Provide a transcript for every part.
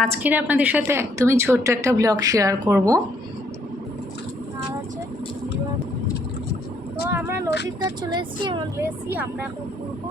আজকের আপনাদের সাথে একদমই ছোট্ট একটা ব্লগ শেয়ার করব। তো আমরা নদীর ধার চলে এসেছি, আমরা এসেছি, আমরা এখন ঘুরবো।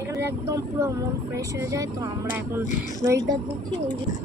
এখানে একদম পুরো মন ফ্রেশ হয়ে যায়, তো আমরা এখন নদীর ধার ঘুরছি।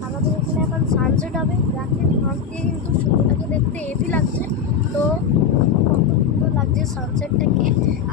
আমাদের এখানে এখন সানসেট হবে। রাতের ফাঁক দিয়ে কিন্তু সূর্যটাকে দেখতে হেভি লাগছে। তো কত সুন্দর লাগছে সানসেটটাকে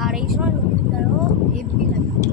আর এই সময় নদীর ধারও হেভি লাগছে।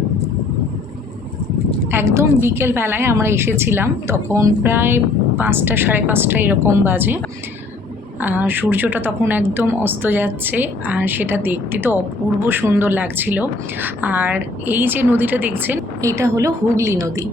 একদম বিকেল বেলায় আমরা এসেছিলাম, তখন প্রায় পাঁচটা, সাড়ে পাঁচটা এরকম বাজে। আর সূর্যটা তখন একদম অস্ত যাচ্ছে, আর সেটা দেখতে তো অপূর্ব সুন্দর লাগছিল। আর এই যে নদীটা দেখছেন, এটা হলো হুগলি নদী।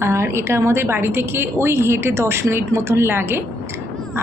আর এটা আমাদের বাড়ি থেকে ওই হেঁটে দশ মিনিট মতন লাগে।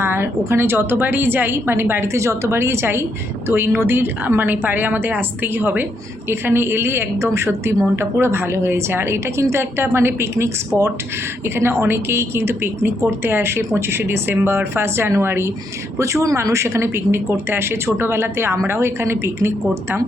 আর ওখানে যতবারই যাই মানে বাড়িতে যতবারই যাই, তো এই নদীর মানে পাড়ে আমাদের আসতেই হবে। এখানে এলে একদম সত্যি মনটা পুরো ভালো হয়ে যায়। আর এটা কিন্তু একটা মানে পিকনিক স্পট এখানে অনেকেই কিন্তু পিকনিক করতে আসে পঁচিশে ডিসেম্বর ফার্স্ট জানুয়ারি প্রচুর মানুষ এখানে পিকনিক করতে আসে। ছোটোবেলাতে আমরাও এখানে পিকনিক করতাম।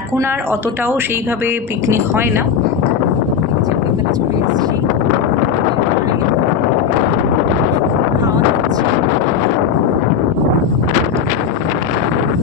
এখন আর অতটাও সেইভাবে পিকনিক হয় না সকালবেলা চলে এসেছি হাওয়া দিচ্ছে।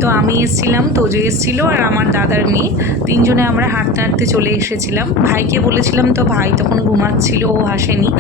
তো আমি এসেছিলাম, তোজো এসেছিল আর আমার দাদার মেয়ে। তিনজনে আমরা হাঁটতে হাঁটতে চলে এসেছিলাম। ভাইকে বলেছিলাম, তো ভাই তখন ঘুমাচ্ছিল, ও হাসেনি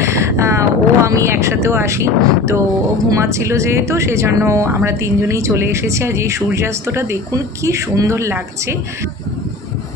ও আমি একসাথেও আসি। তো ও ঘুমাচ্ছিল যেহেতু সেই জন্য আমরা তিনজনেই চলে এসেছি। আর এই সূর্যাস্তটা দেখুন, কি সুন্দর লাগছে।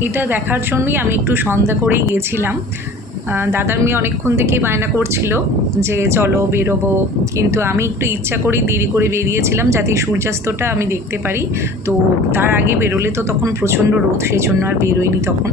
এটা দেখার জন্যই আমি একটু সন্ধ্যা করেই গেছিলাম। দাদার মেয়ে অনেকক্ষণ থেকেই বায়না করছিল যে চলো বেরোবো। কিন্তু আমি একটু ইচ্ছা করেই দেরি করে বেরিয়েছিলাম যাতে সূর্যাস্তটা আমি দেখতে পারি। তো তার আগে বেরোলে তো তখন প্রচণ্ড রোদ সেই জন্য আর বেরোয়নি তখন।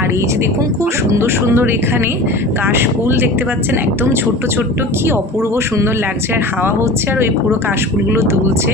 আর এই যে দেখুন, খুব সুন্দর সুন্দর এখানে কাশফুল দেখতে পাচ্ছেন। একদম ছোট্ট ছোট্ট, কি অপূর্ব সুন্দর লাগছে। আর হাওয়া হচ্ছে আর ওই পুরো কাশফুলগুলো দুলছে।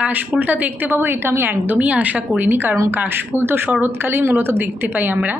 কাশফুলটা দেখতে পাবো, এটা আমি একদমই আশা করিনি। কারণ কাশফুল তো শরৎকালেই মূলত দেখতে পাই আমরা।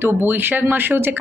তো বৈশাখ মাসেও যে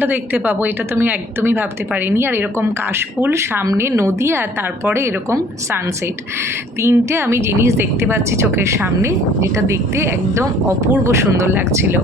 কাশফুলটা দেখতে পাবো, এটা তো আমি একদমই ভাবতে পারিনি। আর এরকম কাশফুল সামনে নদী আর তারপরে এরকম সানসেট তিনটে আমি জিনিস দেখতে পাচ্ছি চোখের সামনে, যেটা দেখতে একদম অপূর্ব সুন্দর লাগছিল।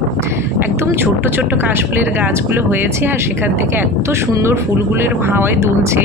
একদম ছোট্ট ছোট্ট কাশফুলের গাছগুলো হয়েছে আর সেখান থেকে এত সুন্দর ফুলগুলোর হাওয়ায় দুলছে।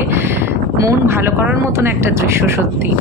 মন ভালো করার মতন একটা দৃশ্য সত্যি।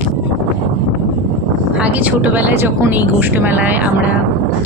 আগে ছোটোবেলায় যখন এই গোষ্ঠ মেলায় আমরা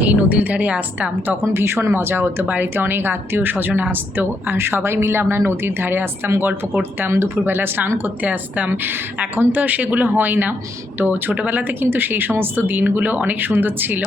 এই নদীর ধারে আসতাম, তখন ভীষণ মজা হতো। বাড়িতে অনেক আত্মীয় স্বজন আসতো আর সবাই মিলে আমরা নদীর ধারে আসতাম, গল্প করতাম, দুপুরবেলা স্নান করতে আসতাম। এখন তো আর সেগুলো হয় না। তো ছোটোবেলাতে কিন্তু সেই সমস্ত দিনগুলো অনেক সুন্দর ছিল,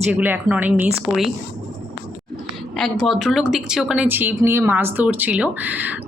যেগুলো এখন অনেক মিস করি। এক ভদ্রলোক দেখছি ওখানে ছিপ নিয়ে মাছ ধরছিল,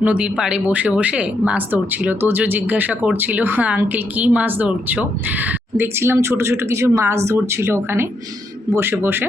নদীর পাড়ে বসে বসে মাছ ধরছিল। তোজো জিজ্ঞাসা করছিল, আঙ্কেল, কী মাছ ধরছো? দেখছিলাম ছোট ছোট কিছু মাছ ধরছিল ওখানে। বসে বসে।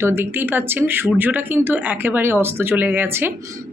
তো দেখতেই পাচ্ছেন, সূর্যটা কিন্তু একেবারে অস্ত চলে গেছে,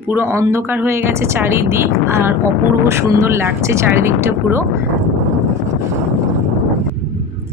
পুরো অন্ধকার হয়ে গেছে চারিদিক, আর অপূর্ব সুন্দর লাগছে চারিদিকটা পুরো।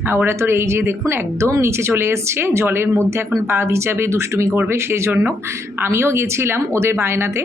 আর ওরা তোর এই যে দেখুন, একদম নিচে চলে এসছে। জলের মধ্যে এখন পা ভিজাবে, দুষ্টুমি করবে সেই জন্য আমিও গেছিলাম ওদের বায়নাতে।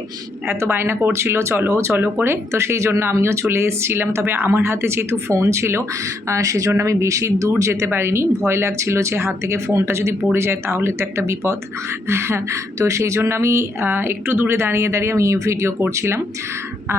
এত বায়না করছিল, চলো চলো করে। তো সেই জন্য আমিও চলে এসেছিলাম। তবে আমার হাতে যেহেতু ফোন ছিল সেজন্য আমি বেশি দূর যেতে পারিনি। ভয় লাগছিল যে হাত থেকে ফোনটা যদি পড়ে যায় তাহলে তো একটা বিপদ। তো সেই জন্য আমি একটু দূরে দাঁড়িয়ে দাঁড়িয়ে আমি ভিডিও করছিলাম।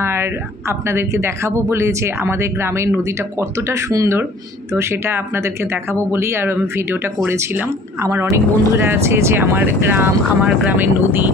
আর আপনাদেরকে দেখাবো বলে যে আমাদের গ্রামের নদীটা কতটা সুন্দর। তো সেটা আপনাদেরকে দেখাবো বলেই আর আমি ভিডিওটা করেছিলাম। আমার অনেক বন্ধুরা আছে যে আমার গ্রাম, আমার গ্রামের নদী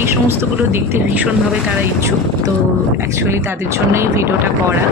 এই সমস্তগুলো দেখতে ভীষণভাবে তারা ইচ্ছুক। তো অ্যাকচুয়ালি তাদের জন্যই ভিডিওটা করা।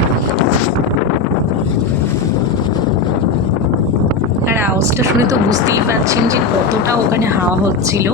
আওয়াজটা শুনে তো বুঝতেই পারছেন যে কতটা ওখানে হাওয়া হচ্ছিল,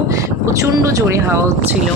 প্রচণ্ড জোরে হাওয়া হচ্ছিল।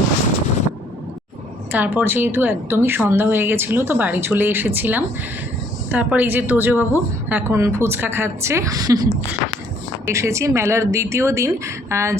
তারপর যেহেতু একদমই সন্ধ্যা হয়ে গেছিল, তো বাড়ি চলে এসেছিলাম। তারপর এই যে তোজবাবু এখন ফুচকা খাচ্ছে। এসেছি, মেলার দ্বিতীয় দিন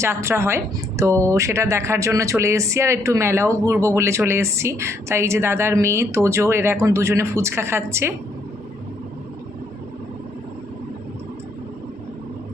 যাত্রা হয়। তো সেটা দেখার জন্য চলে এসেছি আর একটু মেলাও ঘুরবো বলে চলে এসেছি। তাই এই যে দাদার মেয়ে, তোজো, এরা এখন দুজনে ফুচকা খাচ্ছে।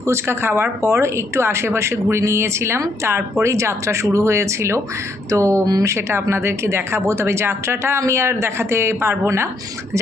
ফুচকা খাওয়ার পর একটু আশেপাশে ঘুরে নিয়েছিলাম। তারপরেই যাত্রা শুরু হয়েছিল। তো সেটা আপনাদেরকে দেখাবো। তবে যাত্রাটা আমি আর দেখাতে পারব না।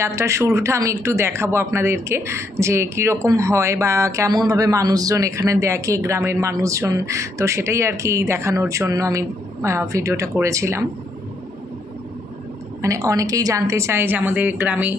যাত্রার শুরুটা আমি একটু দেখাবো আপনাদেরকে যে কীরকম হয় বা কেমনভাবে মানুষজন এখানে দেখে, গ্রামের মানুষজন। তো সেটাই আর কি দেখানোর জন্য আমি ভিডিওটা করেছিলাম। মানে অনেকেই জানতে চায় যে আমাদের গ্রামে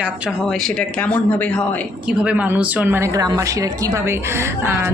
যাত্রা হয়, সেটা কেমনভাবে হয়, কীভাবে মানুষজন মানে গ্রামবাসীরা কীভাবে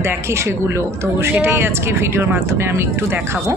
দেখে সেগুলো। তো সেটাই আজকে ভিডিওর মাধ্যমে আমি একটু দেখাবো।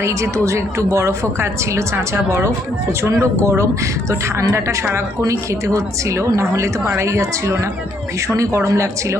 আর এই যে তোজো একটু বরফও খাচ্ছিল, চাঁচা বরফ, প্রচণ্ড গরম, তো ঠান্ডাটা সারাক্ষণই খেতে হচ্ছিল, না হলে তো পারাই যাচ্ছিল না, ভীষণই গরম লাগছিল।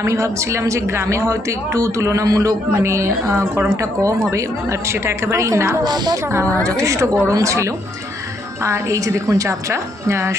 আমি ভাবছিলাম যে গ্রামে হয়তো একটু তুলনামূলক মানে গরমটা কম হবে বাট সেটা একেবারেই না যথেষ্ট গরম ছিল। আর এই যে দেখুন যাত্রা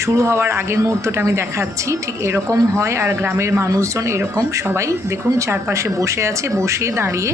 শুরু হওয়ার আগের মুহূর্তটা আমি দেখাচ্ছি, ঠিক এরকম হয় আর গ্রামের মানুষজন এরকম, সবাই দেখুন চারপাশে বসে আছে, বসে দাঁড়িয়ে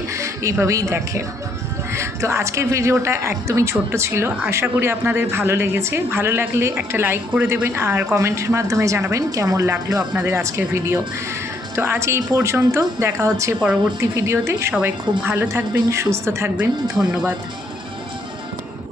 এইভাবেই দেখে। তো আজকের ভিডিওটা একদমই ছোট্ট ছিল। আশা করি আপনাদের ভালো লেগেছে। ভালো লাগলে একটা লাইক করে দেবেন আর কমেন্টের মাধ্যমে জানাবেন কেমন লাগল আপনাদের আজকের ভিডিও তো আজ এই পর্যন্ত দেখা হচ্ছে পরবর্তী ভিডিওতে সবাই খুব ভালো থাকবেন, সুস্থ থাকবেন। ধন্যবাদ।